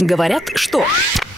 Говорят, что?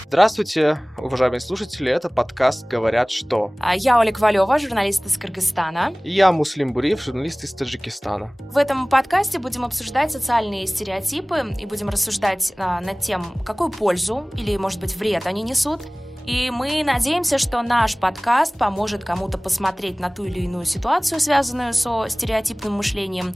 Здравствуйте, уважаемые слушатели, это подкаст «Говорят что». А Я Оля Ковалева, журналист из Кыргызстана. И я Муслим Буриев, журналист из Таджикистана. В этом подкасте будем обсуждать социальные стереотипы и будем рассуждать а, над тем, какую пользу или, может быть, вред они несут. И мы надеемся, что наш подкаст поможет кому-то посмотреть на ту или иную ситуацию, связанную со стереотипным мышлением,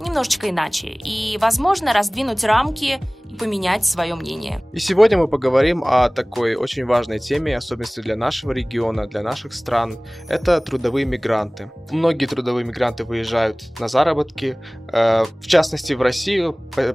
немножечко иначе. И, возможно, раздвинуть рамки поменять свое мнение. И сегодня мы поговорим о такой очень важной теме, особенности для нашего региона, для наших стран. Это трудовые мигранты. Многие трудовые мигранты выезжают на заработки, э, в частности в Россию. Э,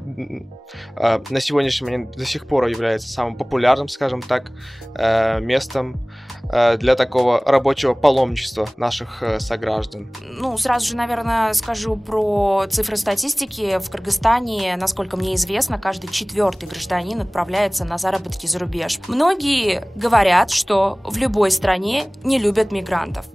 на сегодняшний момент до сих пор является самым популярным, скажем так, э, местом для такого рабочего паломничества наших сограждан. Ну, сразу же, наверное, скажу про цифры статистики. В Кыргызстане, насколько мне известно, каждый четвертый гражданин отправляется на заработки за рубеж. Многие говорят, что в любой стране не любят мигрантов.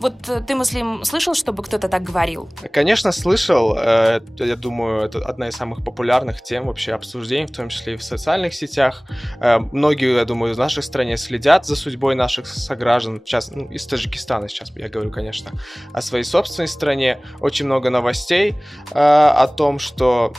Вот э, ты, Муслим, слышал, чтобы кто-то так говорил? Конечно, слышал. Э, я думаю, это одна из самых популярных тем вообще обсуждений, в том числе и в социальных сетях. Э, многие, я думаю, в нашей стране следят за судьбой наших сограждан, сейчас, ну, из Таджикистана сейчас я говорю, конечно, о своей собственной стране. Очень много новостей о том, что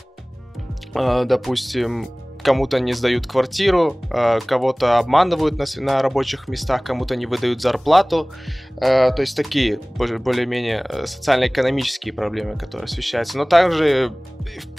допустим, кому-то не сдают квартиру, э, кого-то обманывают на, на рабочих местах, кому-то не выдают зарплату. Э, то есть такие более-менее социально-экономические проблемы, которые освещаются. Но также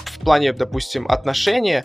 в плане, допустим, отношения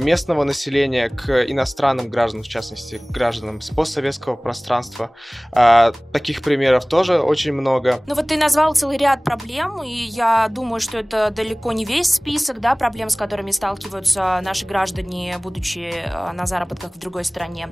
местного населения к иностранным гражданам, в частности, к гражданам с постсоветского пространства. Таких примеров тоже очень много. Ну вот ты назвал целый ряд проблем, и я думаю, что это далеко не весь список да, проблем, с которыми сталкиваются наши граждане, будучи э, на заработках в другой стране.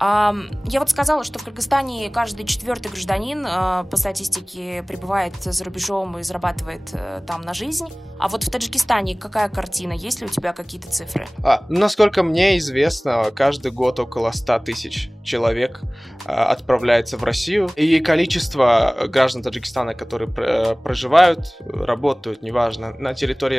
Я вот сказала, что в Кыргызстане каждый четвертый гражданин э, по статистике пребывает за рубежом и зарабатывает э, там на жизнь. А вот в Таджикистане какая картина? Есть ли у тебя какие-то цифры? А, насколько мне известно, каждый год около 100 тысяч человек а, отправляется в Россию. И количество граждан Таджикистана, которые проживают, работают, неважно, на территории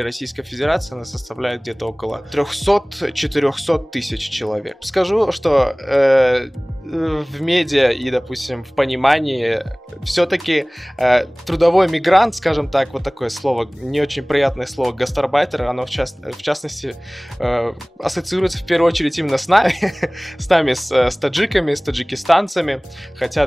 Российской Федерации, она составляет где-то около 300-400 тысяч человек. Скажу, что э, в медиа и, допустим, в понимании все-таки э, трудовой мигрант, скажем так, вот такое слово, не очень приятное слово, гастарбайтер, оно в, част, в частности э, ассоциируется в первую очередь именно с нами, с нами, с, э, с таджиками, с таджикистанцами, хотя,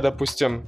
допустим,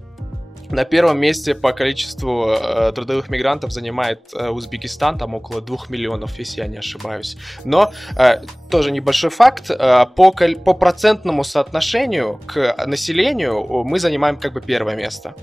на первом месте по количеству э, трудовых мигрантов занимает э, Узбекистан, там около 2 миллионов, если я не ошибаюсь. Но э, тоже небольшой факт, э, по, по процентному соотношению к населению мы занимаем как бы первое место.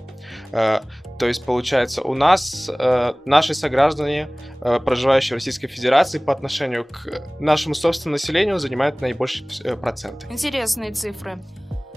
Э, то есть, получается, у нас э, наши сограждане, э, проживающие в Российской Федерации, по отношению к нашему собственному населению занимают наибольшие проценты. Интересные цифры.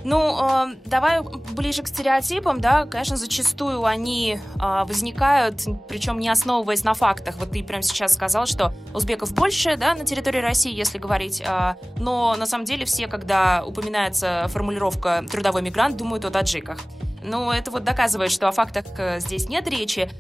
Ну, э, давай ближе к стереотипам, да, конечно, зачастую они э, возникают, причем не основываясь на фактах. Вот ты прямо сейчас сказал, что узбеков больше, да, на территории России, если говорить, э, но на самом деле все, когда упоминается формулировка «трудовой мигрант», думают о таджиках. Но это вот доказывает, что о фактах э, здесь нет речи.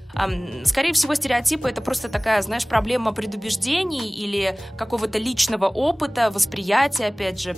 Скорее всего, стереотипы это просто такая, знаешь, проблема предубеждений или какого-то личного опыта, восприятия, опять же.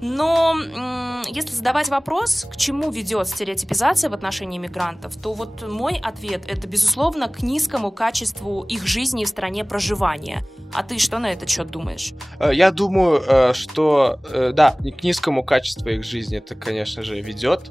Но если задавать вопрос, к чему ведет стереотипизация в отношении мигрантов, то вот мой ответ это, безусловно, к низкому качеству их жизни в стране проживания. А ты что на этот счет думаешь? Э, я думаю, э, что э, да, к низкому качеству их жизни это, конечно же, ведет.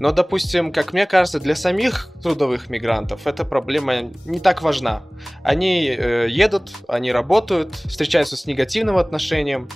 Но, допустим, как мне кажется, для самих трудовых мигрантов эта проблема не так важна. Они едут, они работают, встречаются с негативным отношением,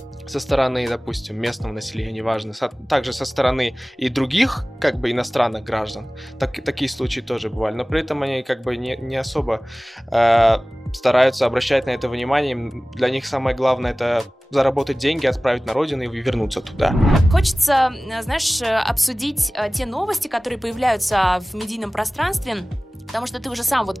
со стороны, допустим, местного населения, неважно, со, также со стороны и других, как бы, иностранных граждан. Так, такие случаи тоже бывали, но при этом они, как бы, не, не особо э, стараются обращать на это внимание. Для них самое главное это заработать деньги, отправить на родину и вернуться туда. Хочется, знаешь, обсудить э, те новости, которые появляются в медийном пространстве, потому что ты уже сам вот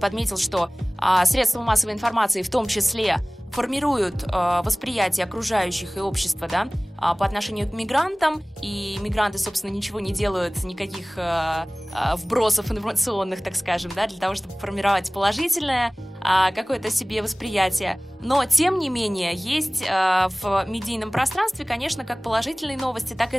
подметил, что а, средства массовой информации, в том числе формируют э, восприятие окружающих и общества, да, э, по отношению к мигрантам, и мигранты, собственно, ничего не делают, никаких э, э, вбросов информационных, так скажем, да, для того, чтобы формировать положительное а, какое-то себе восприятие. Но, тем не менее, есть а, в медийном пространстве, конечно, как положительные новости, так и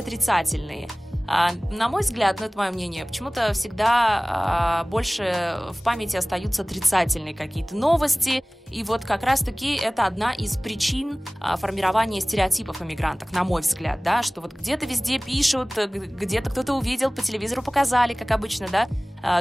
отрицательные. А, на мой взгляд, ну это мое мнение, почему-то всегда а, больше в памяти остаются отрицательные какие-то новости, и вот как раз-таки это одна из причин а, формирования стереотипов о мигрантах, на мой взгляд, да, что вот где-то везде пишут, где-то кто-то увидел, по телевизору показали, как обычно, да,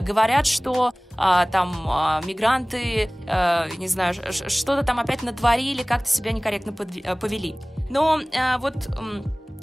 говорят, что а, там а, мигранты, а, не знаю, что-то там опять натворили, как-то себя некорректно повели. Но а, вот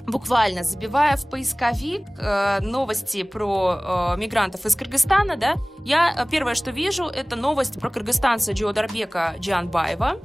буквально забивая в поисковик э, новости про э, мигрантов из Кыргызстана, да, я э, первое, что вижу, это новость про кыргызстанца Джиодарбека Джанбаева.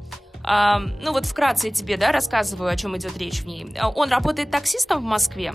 Э, ну вот вкратце я тебе, да, рассказываю, о чем идет речь в ней. Он работает таксистом в Москве,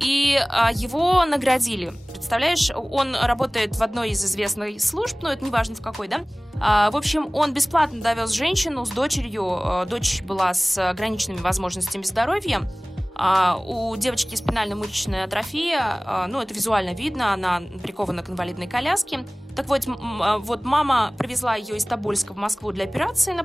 и э, его наградили. Представляешь, он работает в одной из известных служб, но это не важно в какой, да. А, в общем, он бесплатно довез женщину с дочерью. Э, дочь была с ограниченными возможностями здоровья а, у девочки спинально-мышечная атрофия, а, ну, это визуально видно, она прикована к инвалидной коляске. Так вот, а, вот мама привезла ее из Тобольска в Москву для операции на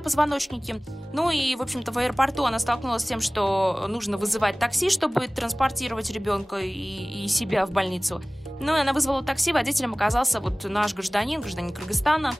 позвоночнике. Ну и, в общем-то, в аэропорту она столкнулась с тем, что нужно вызывать такси, чтобы транспортировать ребенка и, и себя в больницу. Ну и она вызвала такси, водителем оказался вот наш гражданин, гражданин Кыргызстана.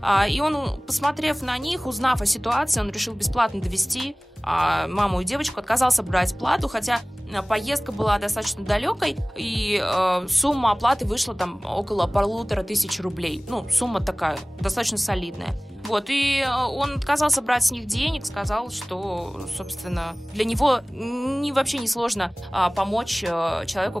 И он, посмотрев на них, узнав о ситуации, он решил бесплатно довести а, маму и девочку, отказался брать плату, хотя э, поездка была достаточно далекой, и сумма оплаты вышла там около полутора тысяч рублей. Ну, сумма такая, достаточно солидная. Вот, и э, он отказался брать с них денег, сказал, что, собственно, для него не, вообще не сложно а, помочь а, человеку,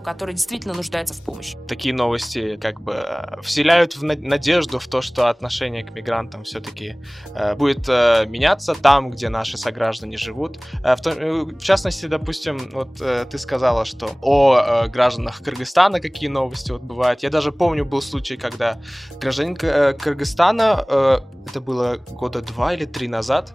который действительно нуждается в помощи. Такие новости как бы э, вселяют в надежду в то, что отношение к мигрантам все-таки а, будет а, меняться там, где наши сограждане живут. А, в, том, в частности, допустим, вот а, ты сказала, что о а, гражданах Кыргызстана какие новости вот бывают. Я даже помню, был случай, когда гражданин Кыргызстана, а, это был было года два или три назад,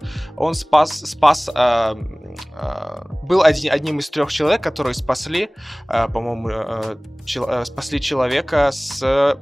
он спас, спас э, э, был один, одним из трех человек, которые спасли, э, по-моему, э, чел, э, спасли человека с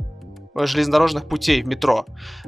железнодорожных путей в метро.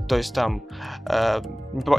То есть там э,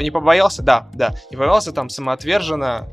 не побоялся, да, да, не побоялся там самоотверженно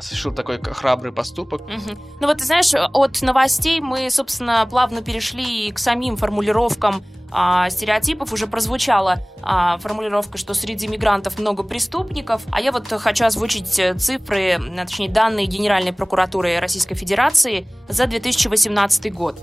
совершил такой храбрый поступок. Угу. Ну вот ты знаешь, от новостей мы, собственно, плавно перешли к самим формулировкам а, стереотипов уже прозвучала а, формулировка, что среди мигрантов много преступников. А я вот хочу озвучить э, цифры, точнее данные Генеральной прокуратуры Российской Федерации за 2018 год.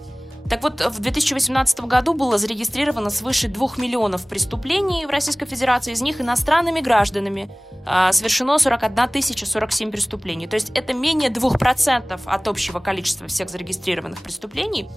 Так вот, в 2018 году было зарегистрировано свыше 2 миллионов преступлений в Российской Федерации, из них иностранными гражданами а, совершено 41 тысяча 47 преступлений. То есть это менее 2% от общего количества всех зарегистрированных преступлений.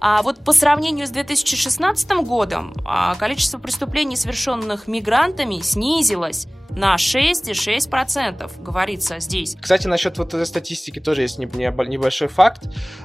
А вот по сравнению с 2016 годом а, количество преступлений, совершенных мигрантами, снизилось на 6,6%, говорится здесь. Кстати, насчет вот этой статистики тоже есть небольшой факт.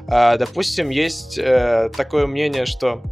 А, допустим, есть э, такое мнение, что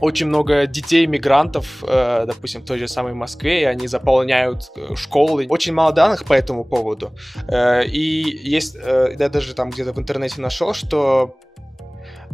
очень много детей мигрантов, э, допустим, в той же самой Москве, и они заполняют э, школы. Очень мало данных по этому поводу. И есть, я даже там где-то в интернете нашел, что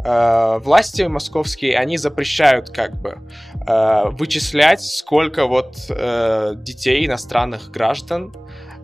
э, власти московские, они запрещают как бы э, вычислять, сколько вот э, детей иностранных граждан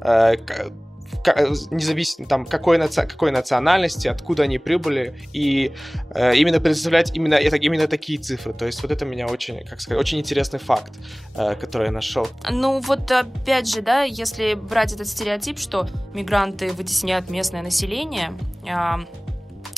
э, независимо там какой, наци... какой национальности, откуда они прибыли, и э, именно представлять именно, это, именно такие цифры. То есть вот это меня очень, как сказать, очень интересный факт, э, который я нашел. Ну вот опять же, да, если брать этот стереотип, что мигранты вытесняют местное население, э,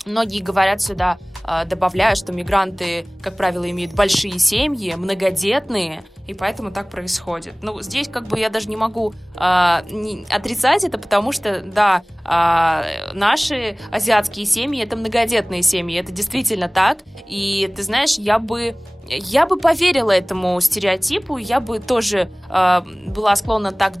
Многие говорят сюда, а, добавляя, что мигранты, как правило, имеют большие семьи, многодетные, и поэтому так происходит. Ну, здесь как бы я даже не могу э, не, отрицать это, потому что, да, э, наши азиатские семьи — это многодетные семьи, это действительно так, и ты знаешь, я бы я бы поверила этому стереотипу, я бы тоже э, была склонна так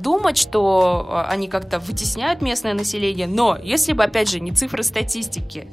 думать, что они как-то вытесняют местное население, но если бы, опять же, не цифры статистики,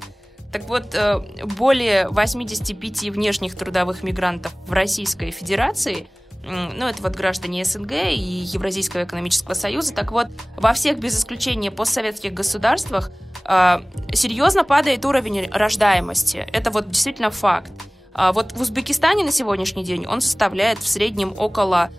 так вот, э, более 85 внешних трудовых мигрантов в Российской Федерации ну, это вот граждане СНГ и Евразийского экономического союза. Так вот, во всех, без исключения, постсоветских государствах э, серьезно падает уровень рождаемости. Это вот действительно факт. А вот в Узбекистане на сегодняшний день он составляет в среднем около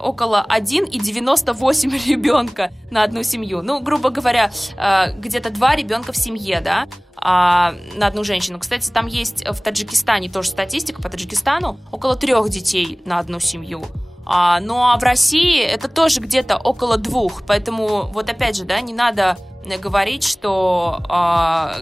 около 1,98 ребенка на одну семью. Ну, грубо говоря, э, где-то два ребенка в семье, да, а, на одну женщину. Кстати, там есть в Таджикистане тоже статистика по Таджикистану, около трех детей на одну семью. А, ну а в России это тоже где-то около двух. Поэтому вот опять же, да, не надо говорить, что а,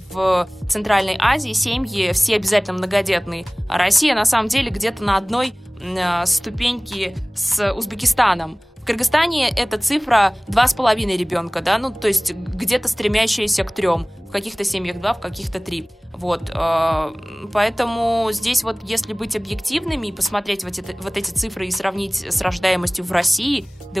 в Центральной Азии семьи все обязательно многодетные. А Россия на самом деле где-то на одной а, ступеньке с Узбекистаном. В Кыргызстане эта цифра два с половиной ребенка, да, ну, то есть где-то стремящаяся к трем. В каких-то семьях два, в каких-то три. Вот, э, поэтому здесь вот, если быть объективными и посмотреть вот, это, вот эти цифры и сравнить с рождаемостью в России, да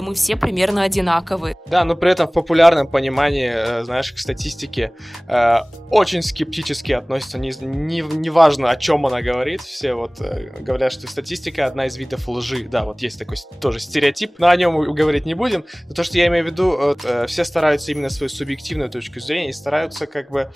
мы все примерно одинаковы. Да, но при этом в популярном понимании, э, знаешь, к статистике э, очень скептически относятся. Не, не, не важно, о чем она говорит. Все вот говорят, что статистика одна из видов лжи. Да, вот есть такой тоже стереотип, но о нем говорить не будем. Но то, что я имею в виду, вот, все стараются именно свою субъективную точку зрения и стараются как бы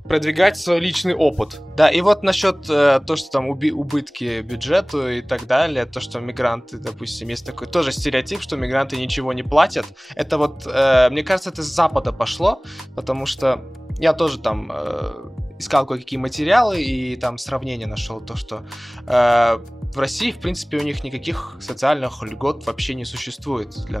продвигать свой личный опыт. Да, и вот насчет э, то, что там уби- убытки бюджету и так далее, то, что мигранты, допустим, есть такой тоже стереотип, что мигранты ничего не платят. Это вот, э, мне кажется, это с Запада пошло, потому что я тоже там э, искал кое-какие материалы и там сравнение нашел то, что э, в России, в принципе, у них никаких социальных льгот вообще не существует для,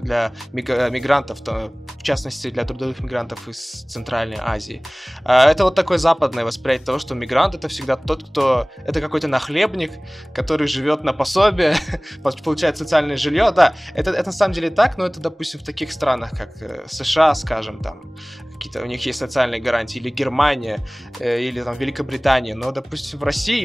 для мигрантов, то, в частности, для трудовых мигрантов из Центральной Азии. Э, это вот такое западное восприятие того, что мигрант это всегда тот, кто... Это какой-то нахлебник, который живет на пособие, получает социальное жилье. Да, это, это на самом деле так, но это, допустим, в таких странах, как э, США, скажем, там, какие-то у них есть социальные гарантии, или Германия, э, или там Великобритания, но, допустим, в России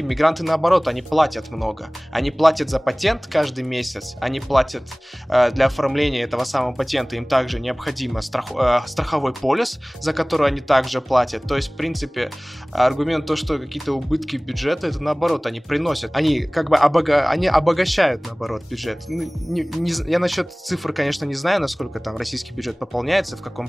мигранты наоборот, они платят много. Они платят за патент каждый месяц, они платят э, для оформления этого самого патента, им также необходимо страх, э, страховой полис, за который они также платят. То есть, в принципе, аргумент то, что какие-то убытки бюджета, это наоборот, они приносят, они как бы обога... они обогащают, наоборот, бюджет. Не, не, я насчет цифр, конечно, не знаю, насколько там российский бюджет пополняется, в, каком,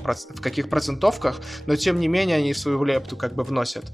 в каких процентов ставках, но тем не менее они свою лепту как бы вносят.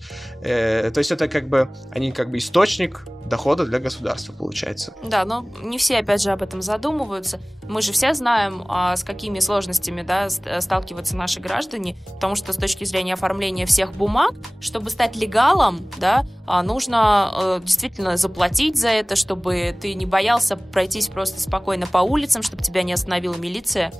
Э, то есть это как бы, они как бы источник дохода для государства, получается. Да, но не все, опять же, об этом задумываются. Мы же все знаем, а, с какими сложностями да, сталкиваются наши граждане, потому что с точки зрения оформления всех бумаг, чтобы стать легалом, да, а, нужно э, действительно заплатить за это, чтобы ты не боялся пройтись просто спокойно по улицам, чтобы тебя не остановила милиция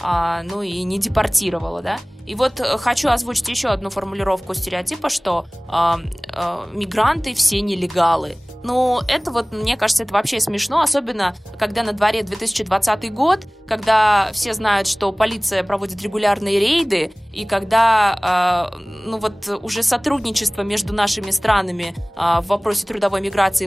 а, ну и не депортировала, да. И вот э, хочу озвучить еще одну формулировку стереотипа, что а, а, мигранты все нелегалы. Ну, это вот, мне кажется, это вообще смешно, особенно когда на дворе 2020 год, когда все знают, что полиция проводит регулярные рейды, и когда, э, ну вот, уже сотрудничество между нашими странами э, в вопросе трудовой миграции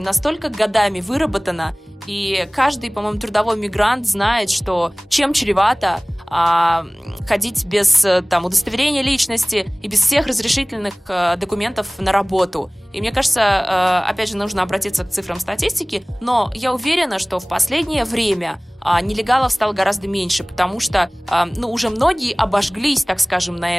настолько годами выработано, и каждый, по-моему, трудовой мигрант знает, что чем чревато а, ходить без там удостоверения личности и без всех разрешительных а, документов на работу. И мне кажется, э, опять же, нужно обратиться к цифрам статистики, но я уверена, что в последнее время а, нелегалов стало гораздо меньше, потому что, а, ну, уже многие обожглись, так скажем, на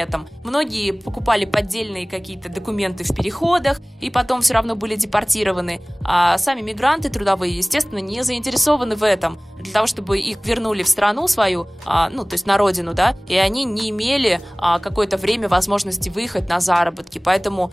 этом. Многие покупали поддельные какие-то документы в переходах и потом все равно были депортированы. А сами мигранты трудовые, естественно, не заинтересованы в этом. Для того, чтобы их вернули в страну свою, а, ну, то есть на родину, да, и они не имели какое-то время возможности выехать на заработки. Поэтому,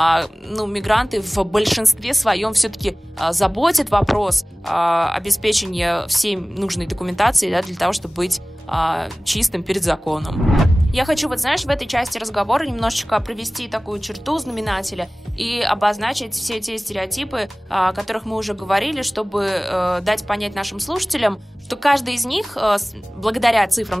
ну, мигранты мигранты в большинстве своем все-таки а, заботит вопрос а, обеспечения всей нужной документации да, для того, чтобы быть а, чистым перед законом. Я хочу, вот знаешь, в этой части разговора немножечко провести такую черту знаменателя и обозначить все те стереотипы, о которых мы уже говорили, чтобы э, дать понять нашим слушателям, что каждый из них, э, благодаря цифрам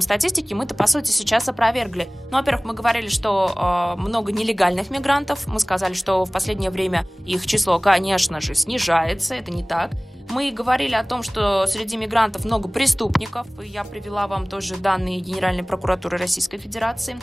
статистики, мы-то, по сути, сейчас опровергли. Ну, во-первых, мы говорили, что э, много нелегальных мигрантов, мы сказали, что в последнее время их число, конечно же, снижается, это не так. Мы говорили о том, что среди мигрантов много преступников. Я привела вам тоже данные Генеральной прокуратуры Российской Федерации.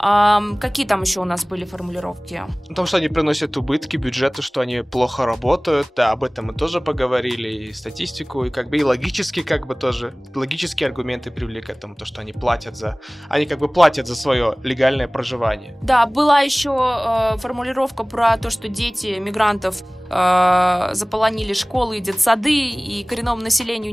А, какие там еще у нас были формулировки? Потому что они приносят убытки бюджету, что они плохо работают, да, об этом мы тоже поговорили, и статистику, и как бы и логически как бы тоже, логические аргументы привели к этому, то, что они платят за, они как бы платят за свое легальное проживание. Да, была еще э, формулировка про то, что дети мигрантов э, заполонили школы и детсады, и коренному населению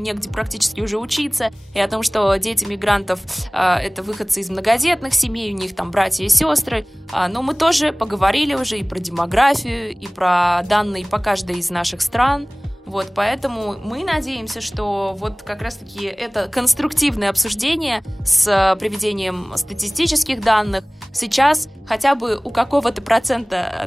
негде практически уже учиться, и о том, что дети мигрантов э, это выходцы из многодетных семей, у них там братья и сестры. А, но мы тоже поговорили уже и про демографию, и про данные по каждой из наших стран. Вот, поэтому мы надеемся, что вот как раз-таки это конструктивное обсуждение с э, приведением статистических данных сейчас хотя бы у какого-то процента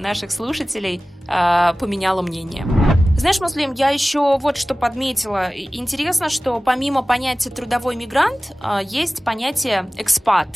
наших слушателей э, поменяло мнение. Знаешь, Муслим, я еще вот что подметила. Интересно, что помимо понятия трудовой мигрант э, есть понятие экспат.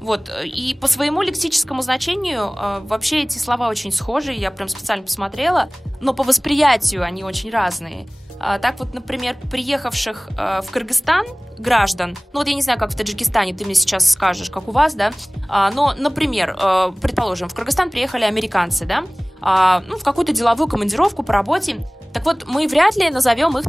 Вот, и по своему лексическому значению э, вообще эти слова очень схожи, я прям специально посмотрела, но по восприятию они очень разные. А, так вот, например, приехавших э, в Кыргызстан граждан, ну вот я не знаю, как в Таджикистане, ты мне сейчас скажешь, как у вас, да, а, но, например, э, предположим, в Кыргызстан приехали американцы, да, а, ну, в какую-то деловую командировку по работе, так вот, мы вряд ли назовем их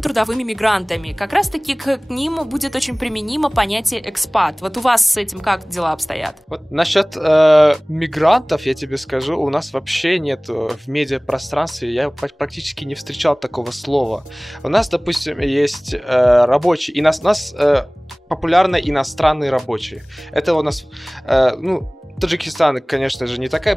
трудовыми мигрантами. Как раз-таки к ним будет очень применимо понятие экспат. Вот у вас с этим как дела обстоят? Вот насчет э, мигрантов, я тебе скажу, у нас вообще нет в медиапространстве, я практически не встречал такого слова. У нас, допустим, есть э, рабочие, и нас, нас э, это популярны иностранные рабочие. Это у нас, э, ну, Таджикистан, конечно же, не такая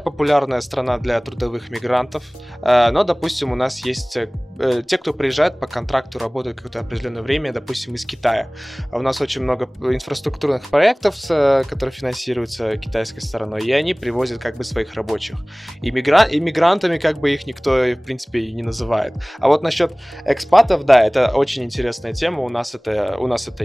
популярная страна для трудовых мигрантов, э, но, допустим, у нас есть э, те, кто приезжает по контракту, работают какое-то определенное время, допустим, из Китая. У нас очень много инфраструктурных проектов, э, которые финансируются китайской стороной, и они привозят как бы своих рабочих. И иммигрантами как бы их никто, в принципе, и не называет. А вот насчет экспатов, да, это очень интересная тема, у нас это, у нас это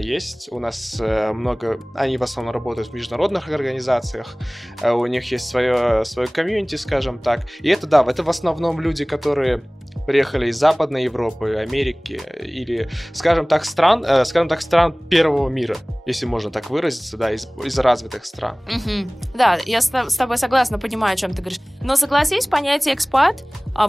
есть, у нас много, они в основном работают в международных организациях, Э, у них есть свое, свое комьюнити, скажем так. И это, да, это в основном люди, которые приехали из Западной Европы, Америки или, скажем так, стран, э, скажем так, стран первого мира, если можно так выразиться, да, из, из развитых стран. Угу. Да, я с, с тобой согласна, понимаю, о чем ты говоришь. Но согласись, понятие экспат, а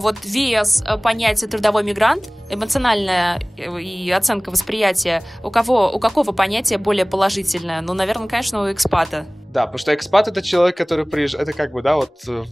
вот вес э, понятия трудовой мигрант, эмоциональная э, и оценка восприятия, у кого, у какого понятия более положительное? Ну, наверное, конечно, у экспата. Да, потому что экспат это человек, который приезжает, это как бы, да, вот э,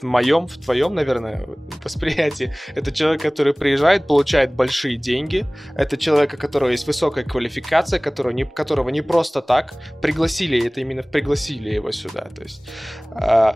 в моем, в твоем, наверное, восприятии, это человек, который приезжает, получает большие деньги, это человек, у которого есть высокая квалификация, которого не, которого не просто так пригласили, это именно пригласили его сюда, то есть... А...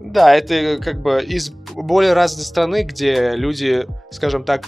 Да, это как бы из более разной страны, где люди, скажем так,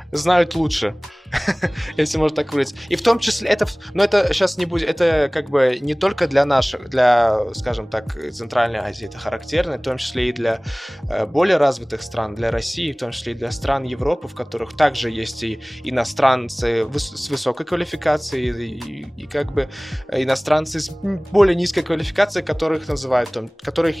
знают лучше, если можно так выразить. И в том числе это, но это сейчас не будет, это как бы не только для наших, для, скажем так, Центральной Азии это характерно, в том числе и для э, более развитых стран, для России, в том числе и для стран Европы, в которых также есть и иностранцы с высокой квалификацией, и, и, как бы иностранцы с более низкой квалификацией, которых называют, которых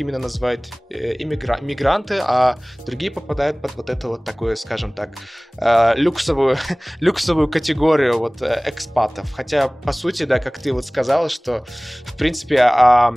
именно называют э, иммигра- мигранты, а другие попадают под вот это вот такое, скажем так, э, люксовую, люксовую категорию вот э, экспатов. Хотя, по сути, да, как ты вот сказала, что, в принципе, а,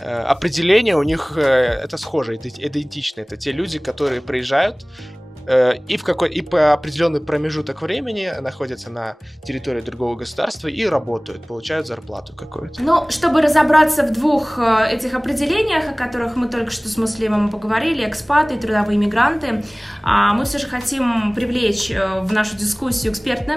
определение у них э, это схоже, это идентично. Это те люди, которые приезжают Э, и, в какой, и по определенный промежуток времени находятся на территории другого государства и работают, получают зарплату какую-то. Ну, чтобы разобраться в двух э, этих определениях, о которых мы только что с Муслимом поговорили, экспаты и трудовые мигранты, а, мы все же хотим привлечь э, в нашу дискуссию экспертное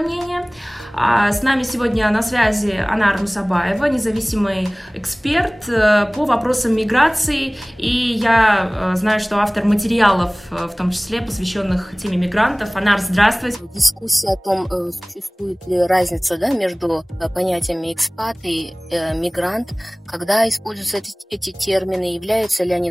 мнение. А с нами сегодня на связи Анар Мусабаева, независимый эксперт э, по вопросам миграции. И я э, знаю, что автор материалов, э, в том числе посвященных теме мигрантов. Анар, здравствуйте. Дискуссия о том, существует ли разница да, между понятиями экспат и мигрант, когда используются эти, эти термины, являются ли они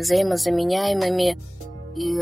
взаимозаменяемыми, и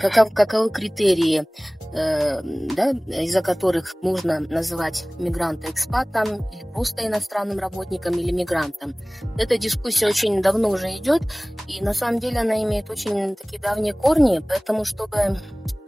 каков, каковы критерии Э, да, из-за которых можно называть мигранта экспатом или просто иностранным работником или мигрантом. Эта дискуссия очень давно уже идет, и на самом деле она имеет очень такие давние корни, поэтому чтобы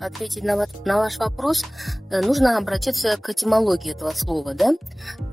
ответить на, на ваш вопрос, э, нужно обратиться к этимологии этого слова, да.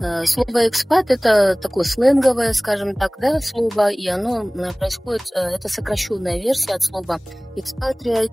Э, слово экспат – это такое сленговое, скажем так, да, слово, и оно происходит, это сокращенная версия от слова экспатриат,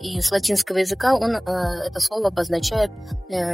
и с латинского языка он, это слово обозначает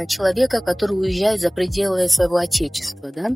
человека, который уезжает за пределы своего отечества, да.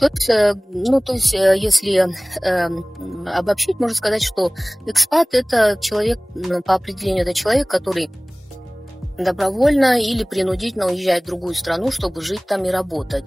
Есть, э, ну, то есть, э, если э, обобщить, можно сказать, что экспат – это человек, ну, по определению, это человек, который добровольно или принудительно уезжает в другую страну, чтобы жить там и работать.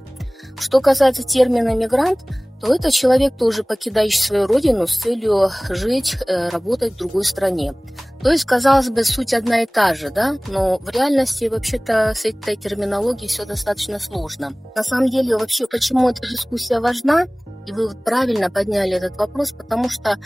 Что касается термина «мигрант», то это человек, тоже покидающий свою родину с целью жить, э, работать в другой стране. То есть, казалось бы, суть одна и та же, да, но в реальности вообще-то с этой терминологией все достаточно сложно. На самом деле, вообще, почему эта дискуссия важна, и вы вот правильно подняли этот вопрос, потому что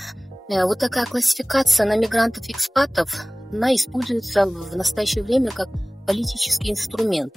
э, вот такая классификация на мигрантов-экспатов, она используется в настоящее время как политический инструмент.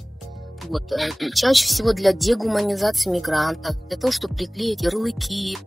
Вот, э, чаще всего для дегуманизации мигрантов, для того, чтобы приклеить ярлыки,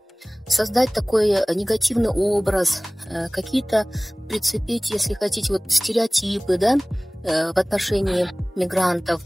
создать такой э, негативный образ, э, какие-то прицепить, если хотите, вот стереотипы, да, в отношении мигрантов.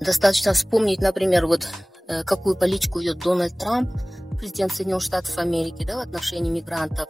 Достаточно вспомнить, например, вот какую политику ведет Дональд Трамп, президент Соединенных Штатов Америки, да, в отношении мигрантов.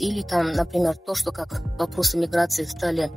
Или там, например, то, что как вопросы миграции стали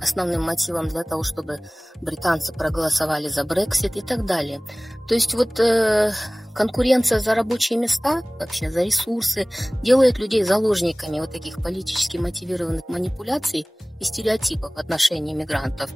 основным мотивом для того, чтобы британцы проголосовали за Брексит и так далее. То есть вот э, конкуренция за рабочие места, вообще за ресурсы, делает людей заложниками вот таких политически мотивированных манипуляций и стереотипов в отношении мигрантов.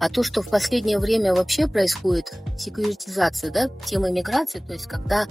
А то, что в последнее время вообще происходит секьюритизация да, темы миграции, то есть когда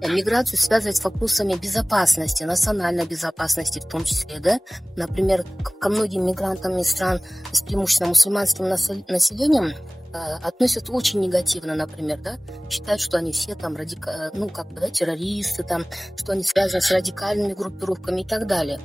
э, миграцию связывать с вопросами безопасности, национальной безопасности в том числе, да, например, ко многим мигрантам из стран с преимущественно мусульманским населением э, относятся очень негативно, например, да, считают, что они все там радика... ну, как бы, да, террористы, там, что они связаны с радикальными группировками и так далее.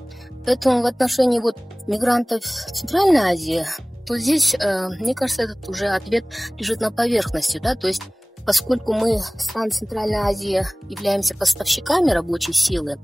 Поэтому в отношении вот мигрантов Центральной Азии то здесь, э, мне кажется, этот уже ответ лежит на поверхности, да, то есть поскольку мы, страны Центральной Азии, являемся поставщиками рабочей силы,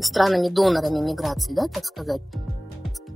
странами-донорами миграции, да, так сказать,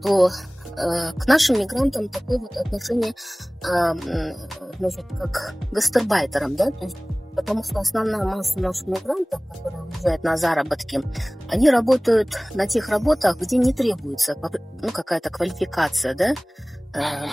то э, к нашим мигрантам такое вот отношение, э, значит, как гастарбайтерам, да, то есть потому что основная масса наших мигрантов, которые уезжают на заработки, они работают на тех работах, где не требуется ну, какая-то квалификация, да,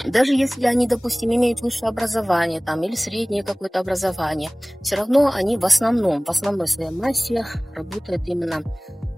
даже если они, допустим, имеют высшее образование там, или среднее какое-то образование, все равно они в основном, в основной своей массе работают именно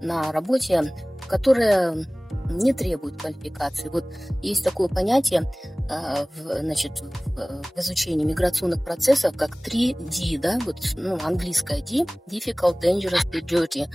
на работе, которая не требует квалификации. Вот есть такое понятие э, в, значит, в изучении миграционных процессов, как 3D, да, вот, ну, английское D, difficult, dangerous, dirty.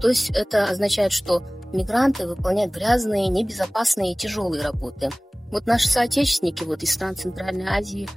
То есть это означает, что мигранты выполняют грязные, небезопасные и тяжелые работы. Вот наши соотечественники вот из стран Центральной Азии,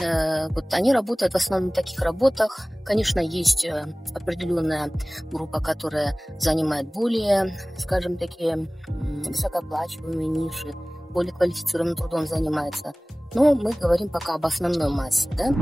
э, вот они работают в основном в таких работах. Конечно, есть э, определенная группа, которая занимает более, скажем, такие высокооплачиваемые ниши, более квалифицированным трудом занимается. Но мы говорим пока об основной массе, да?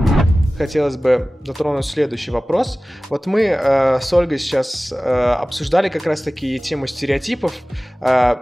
Хотелось бы затронуть следующий вопрос. Вот мы э, с Ольгой сейчас э, обсуждали как раз таки тему стереотипов. Э,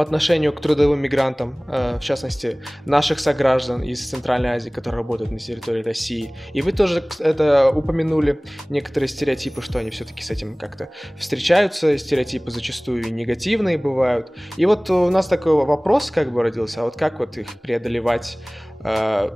отношению к трудовым мигрантам, э, в частности, наших сограждан из Центральной Азии, которые работают на территории России. И вы тоже это упомянули, некоторые стереотипы, что они все-таки с этим как-то встречаются, стереотипы зачастую негативные бывают. И вот у нас такой вопрос как бы родился, а вот как вот их преодолевать э,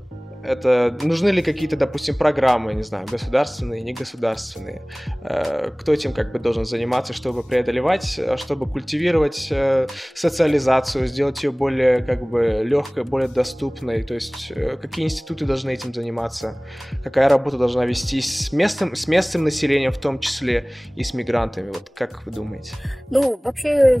это нужны ли какие-то, допустим, программы, не знаю, государственные, негосударственные? Э, кто этим как бы должен заниматься, чтобы преодолевать, э, чтобы культивировать э, социализацию, сделать ее более как бы легкой, более доступной? То есть какие институты должны этим заниматься? Какая работа должна вестись с местным, с местным населением в том числе и с мигрантами? Вот как вы думаете? Ну, вообще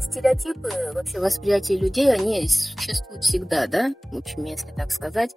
стереотипы, вообще восприятие людей, они существуют всегда, да? В общем, если так сказать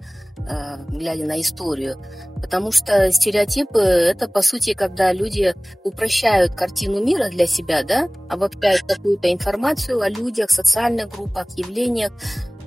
глядя на историю. Потому что стереотипы – это, по сути, когда люди упрощают картину мира для себя, да, обобщают какую-то информацию о людях, социальных группах, явлениях,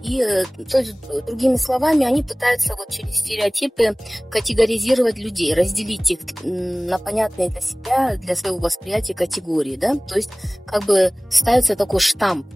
и, э, то есть, другими словами, они пытаются вот через стереотипы категоризировать людей, разделить их на понятные для себя, для своего восприятия категории, да, то есть как бы ставится такой штамп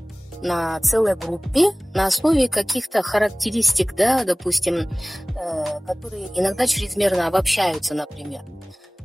на целой группе на основе каких-то характеристик, да, допустим, э, которые иногда чрезмерно обобщаются, например.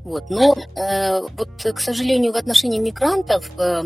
Вот. Но э, вот, к сожалению, в отношении мигрантов э,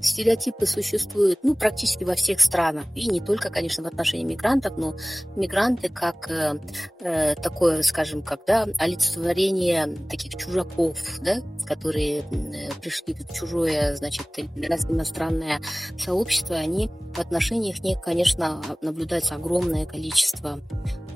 стереотипы существуют ну, практически во всех странах. И не только, конечно, в отношении мигрантов, но мигранты как э, э, такое, скажем, когда олицетворение таких чужаков, да, которые э, пришли в чужое, значит, иностранное сообщество, они в отношении их, конечно, наблюдается огромное количество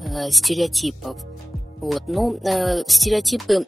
э, стереотипов. Вот. Но э, стереотипы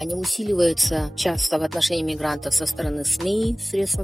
они усиливаются часто в отношении мигрантов со стороны СМИ, средств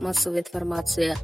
массовой информации.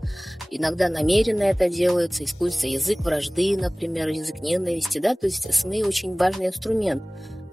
Иногда намеренно это делается, используется язык вражды, например, язык ненависти. Да? То есть СМИ очень важный инструмент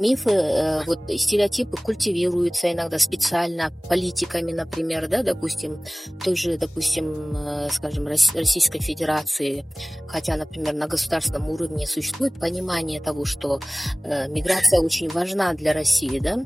мифы, э, вот стереотипы культивируются иногда специально политиками, например, да, допустим, той же, допустим, э, скажем, Российской Федерации, хотя, например, на государственном уровне существует понимание того, что э, миграция очень важна для России, да,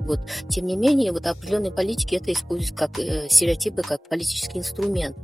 вот, тем не менее, вот определенные политики это используют как стереотипы, как политический инструмент.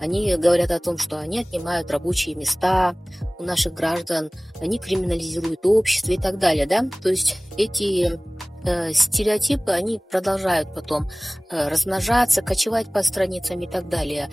Они говорят о том, что они отнимают рабочие места у наших граждан, они криминализируют общество и так далее, да, то есть эти э, стереотипы, они продолжают потом э, размножаться, кочевать по страницам и так далее.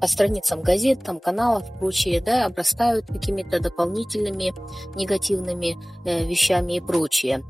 По страницам газет, там, каналов и прочее, да, обрастают какими-то дополнительными негативными э, вещами и прочее.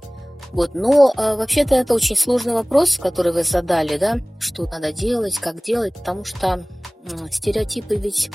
Вот, но э, вообще-то это очень сложный вопрос, который вы задали, да, что надо делать, как делать, потому что э, стереотипы ведь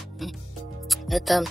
это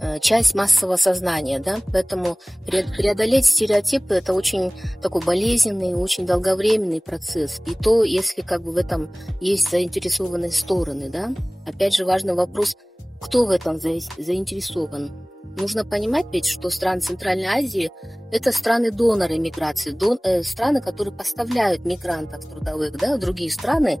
часть массового сознания, да, поэтому преодолеть стереотипы это очень такой болезненный, очень долговременный процесс. И то, если как бы в этом есть заинтересованные стороны, да. Опять же важный вопрос, кто в этом заинтересован. Нужно понимать ведь, что страны Центральной Азии – это страны-доноры миграции, дон, э, страны, которые поставляют мигрантов трудовых, да, другие страны,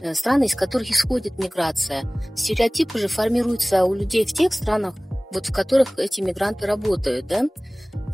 э, страны, из которых исходит миграция. Стереотипы же формируются у людей в тех странах, вот в которых эти мигранты работают, да,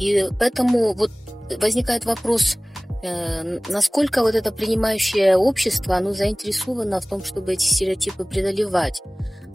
и поэтому вот возникает вопрос, э, насколько вот это принимающее общество, оно заинтересовано в том, чтобы эти стереотипы преодолевать.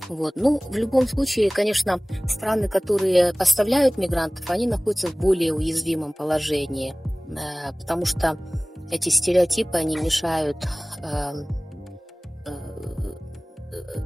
Вот. Ну, в любом случае, конечно, страны, которые поставляют мигрантов, они находятся в более уязвимом положении, э, потому что эти стереотипы, они мешают э,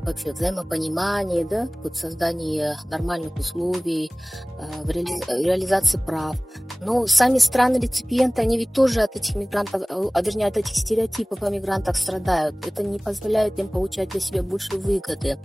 вообще взаимопонимание, да, вот создание нормальных условий, э, в реали... реализации прав. Но сами страны-реципиенты, они ведь тоже от этих мигрантов, э, а вернее от этих стереотипов о мигрантах страдают. Это не позволяет им получать для себя больше выгоды.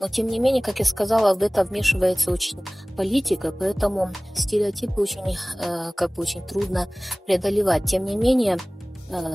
Но тем не менее, как я сказала, в это вмешивается очень политика, поэтому стереотипы очень, э, как бы очень трудно преодолевать. Тем не менее, Э,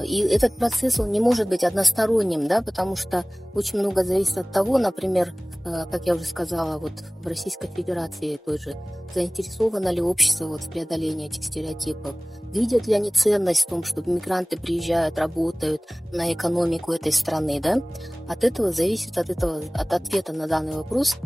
и этот процесс, он не может быть односторонним, да, потому что очень много зависит от того, например, э, как я уже сказала, вот в Российской Федерации тоже, заинтересовано ли общество вот в преодолении этих стереотипов, видят ли они ценность в том, что мигранты приезжают, работают на экономику этой страны, да, от этого зависит, от этого, от ответа на данный вопрос,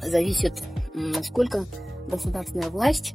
зависит, насколько государственная власть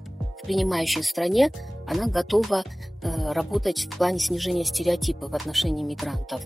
принимающей стране, она готова э, работать в плане снижения стереотипов в отношении мигрантов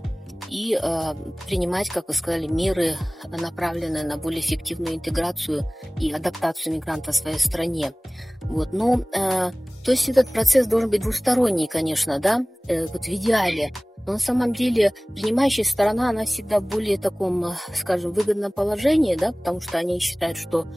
и э, принимать, как вы сказали, меры, направленные на более эффективную интеграцию и адаптацию мигранта в своей стране. Вот. Но, э, то есть этот процесс должен быть двусторонний, конечно, да, э, вот в идеале. Но на самом деле принимающая сторона, она всегда в более таком, э, скажем, выгодном положении, да, потому что они считают, что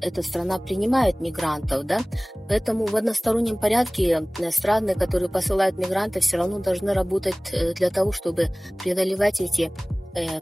эта страна принимает мигрантов, да. Поэтому в одностороннем порядке э, страны, которые посылают мигрантов, все равно должны работать э, для того, чтобы преодолевать эти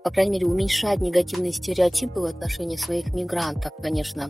по крайней мере, уменьшать негативные стереотипы в отношении своих мигрантов, конечно.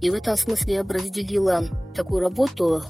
И в этом смысле я бы разделила такую работу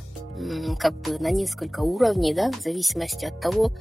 как бы на несколько уровней, да, в зависимости от того,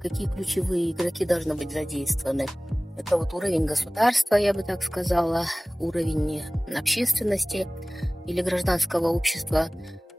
какие ключевые игроки должны быть задействованы. Это вот уровень государства, я бы так сказала, уровень общественности или гражданского общества,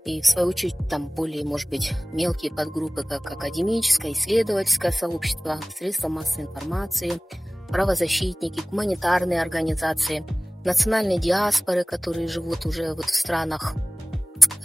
и в свою очередь там более, может быть, мелкие подгруппы, как академическое, исследовательское сообщество, средства массовой информации, правозащитники, гуманитарные организации, национальные диаспоры, которые живут уже вот в странах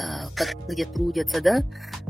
а, где трудятся, да,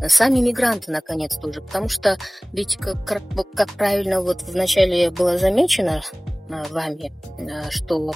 сами мигранты, наконец, тоже, потому что ведь, как, как, как правильно вот вначале было замечено, вами, что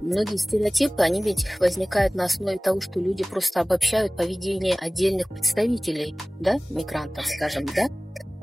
многие стереотипы, они ведь возникают на основе того, что люди просто обобщают поведение отдельных представителей, да, мигрантов, скажем, да,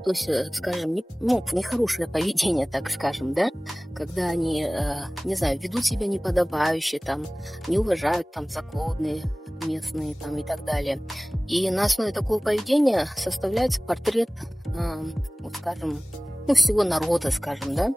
то есть, э, скажем, не, ну, нехорошее поведение, так скажем, да, когда они, э, не знаю, ведут себя неподобающе, там, не уважают там законы местные там и так далее. И на основе такого поведения составляется портрет, э, вот, скажем, ну, всего народа, скажем, да,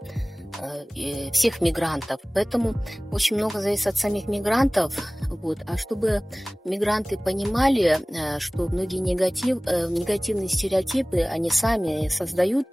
всех мигрантов. Поэтому очень много зависит от самих мигрантов. Вот. А чтобы мигранты понимали, э, что многие негатив, э, негативные стереотипы они сами создают,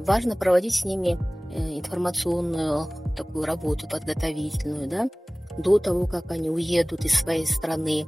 важно проводить с ними информационную такую работу подготовительную, да, до того, как они уедут из своей страны.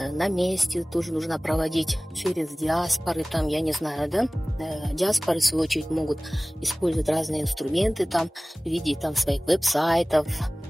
Э, на месте тоже нужно проводить через диаспоры, там, я не знаю, да, э, диаспоры, в свою очередь, могут использовать разные инструменты там, в виде там своих веб-сайтов,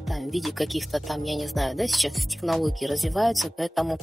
там, в виде каких-то там, я не знаю, да, сейчас технологии развиваются, поэтому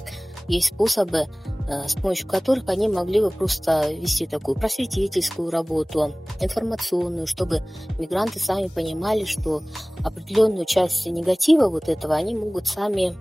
есть способы, э, с помощью которых они могли бы просто вести такую просветительскую работу, информационную, чтобы мигранты сами понимали, что определенную часть негатива вот этого они могут сами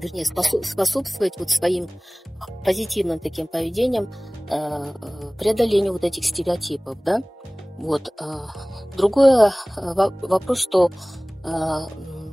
вернее, способствовать вот своим позитивным таким поведением э, преодолению вот этих стереотипов, да. Вот. Э, другой вопрос, что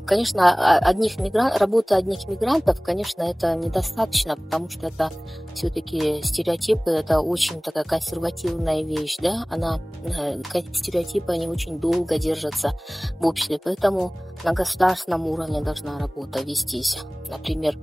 Конечно, одних мигран... работа одних мигрантов, конечно, это недостаточно, потому что это все-таки стереотипы, это очень такая консервативная вещь, да, она, э, стереотипы, они очень долго держатся в обществе, поэтому на государственном уровне должна работа вестись. Например,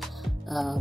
э,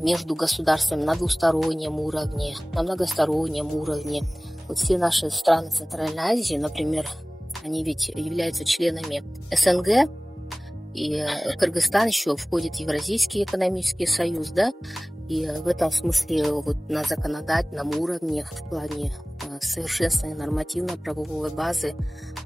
между государствами на двустороннем уровне, на многостороннем уровне. Вот все наши страны Центральной Азии, например, они ведь являются членами СНГ, и э, Кыргызстан еще входит в Евразийский экономический союз, да, и в этом смысле вот на законодательном уровне в плане э, совершенствования нормативно-правовой базы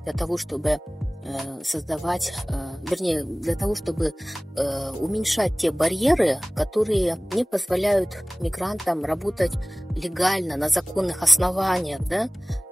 для того, чтобы э, создавать, вернее, для того, чтобы уменьшать те барьеры, которые не позволяют мигрантам работать легально, на законных основаниях, да, Э,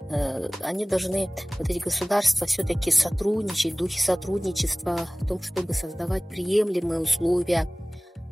они должны, вот эти государства, все-таки сотрудничать, духе сотрудничества в том, чтобы создавать приемлемые условия,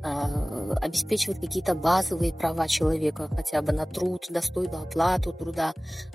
а, обеспечивать какие-то базовые права человека, хотя бы на труд, достойную оплату труда,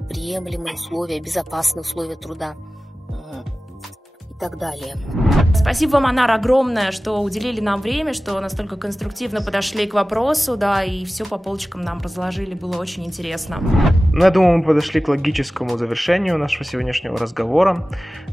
приемлемые условия, безопасные условия труда. И так далее. Спасибо вам, Анар, огромное, что уделили нам время, что настолько конструктивно подошли к вопросу, да, и все по полочкам нам разложили, было очень интересно. Ну, я думаю, мы подошли к логическому завершению нашего сегодняшнего разговора.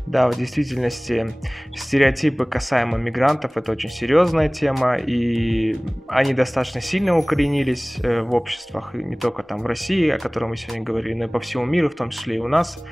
Да, в действительности стереотипы касаемо мигрантов – это очень серьезная тема, и они достаточно сильно укоренились э, в обществах, не только там в России, о которой мы сегодня говорили, но и по всему миру, в том числе и у нас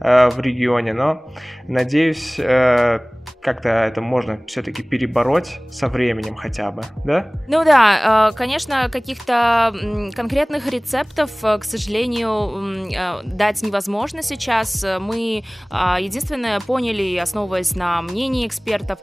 в регионе. Но, надеюсь, э, как-то это можно все-таки перебороть со временем хотя бы, да? Ну да, э, конечно, каких-то конкретных рецептов, э, к сожалению, э, дать невозможно сейчас. Мы единственное поняли, основываясь на мнении экспертов,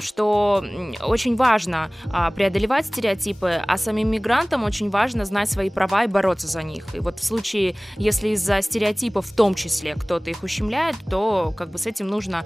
что очень важно преодолевать стереотипы, а самим мигрантам очень важно знать свои права и бороться за них. И вот в случае, если из-за стереотипов в том числе кто-то их ущемляет, то как бы с этим нужно,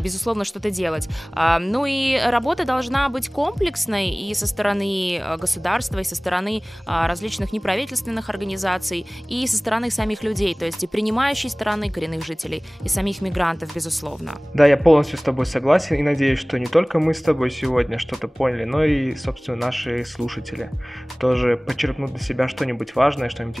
безусловно, что-то делать делать. А, ну и работа должна быть комплексной и со стороны э, государства, и со стороны а, различных неправительственных организаций, и со стороны самих людей, то есть и принимающей стороны коренных жителей, и самих мигрантов, безусловно. Да, я полностью с тобой согласен и надеюсь, что не только мы с тобой сегодня что-то поняли, но и, собственно, наши слушатели тоже почерпнут для себя что-нибудь важное, что-нибудь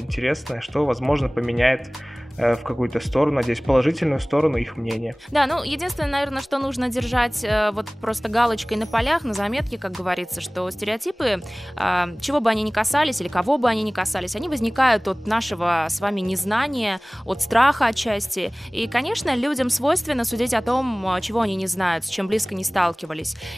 интересное, что, возможно, поменяет в какую-то сторону, надеюсь, положительную сторону их мнения. Да, ну, единственное, наверное, что нужно держать э, вот просто галочкой на полях, на заметке, как говорится, что стереотипы, э, чего бы они ни касались или кого бы они ни касались, они возникают от нашего с вами незнания, от страха отчасти. И, конечно, людям свойственно судить о том, чего они не знают, с чем близко не сталкивались.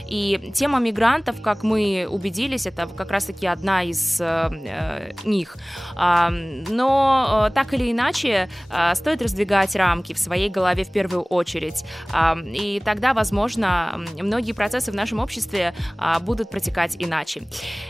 И тема мигрантов, как мы убедились, это как раз-таки одна из э, них. Э, но так или иначе, а, стоит раздвигать рамки в своей голове в первую очередь. А, и тогда, возможно, многие процессы в нашем обществе а, будут протекать иначе.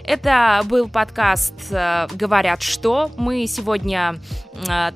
Это был подкаст «Говорят что». Мы сегодня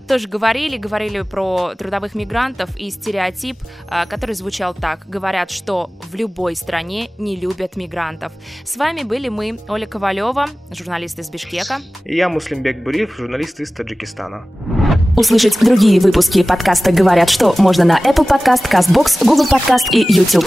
тоже говорили, говорили про трудовых мигрантов и стереотип, который звучал так. Говорят, что в любой стране не любят мигрантов. С вами были мы, Оля Ковалева, журналист из Бишкека. И я, Муслимбек Буриев, журналист из Таджикистана. Услышать другие выпуски подкаста «Говорят что» можно на Apple Podcast, CastBox, Google Podcast и YouTube.